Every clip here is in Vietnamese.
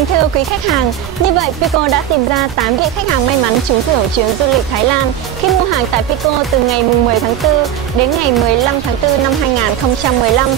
Kính thưa quý khách hàng, như vậy Pico đã tìm ra 8 vị khách hàng may mắn trúng thưởng chuyến du lịch Thái Lan khi mua hàng tại Pico từ ngày 10 tháng 4 đến ngày 15 tháng 4 năm 2015.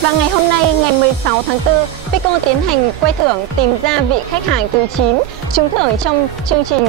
Và ngày hôm nay, ngày 16 tháng 4, Pico tiến hành quay thưởng tìm ra vị khách hàng thứ 9 trúng thưởng trong chương trình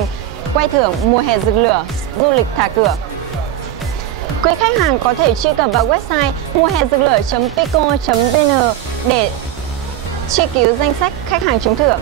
quay thưởng mùa hè rực lửa du lịch thả cửa. Quý khách hàng có thể truy cập vào website mùa hè rực lửa.pico.vn để truy cứu danh sách khách hàng trúng thưởng.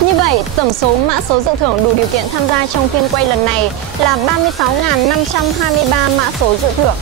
Như vậy, tổng số mã số dự thưởng đủ điều kiện tham gia trong phiên quay lần này là 36.523 mã số dự thưởng.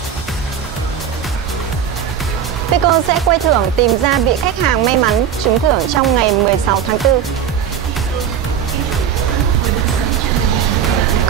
Pico sẽ quay thưởng tìm ra vị khách hàng may mắn trúng thưởng trong ngày 16 tháng 4.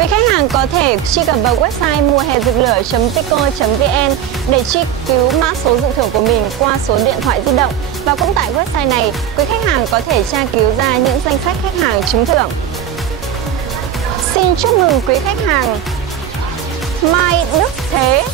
Quý khách hàng có thể truy cập vào website mùa hè rực lửa.tico.vn để truy cứu mã số dự thưởng của mình qua số điện thoại di động. Và cũng tại website này, quý khách hàng có thể tra cứu ra những danh sách khách hàng trúng thưởng. Xin chúc mừng quý khách hàng Mai Đức Thế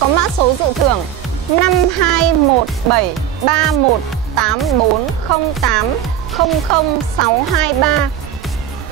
có mã số dự thưởng 5217 318408 00623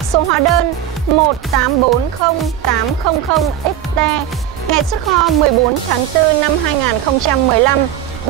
Số hóa đơn 1840800XT Ngày xuất kho 14 tháng 4 năm 2015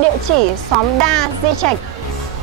Địa chỉ xóm Đa, Di Trạch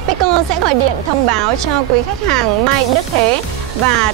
Pico sẽ gọi điện thông báo cho quý khách hàng Mai Đức Thế và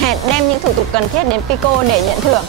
hẹn đem những thủ tục cần thiết đến Pico để nhận thưởng.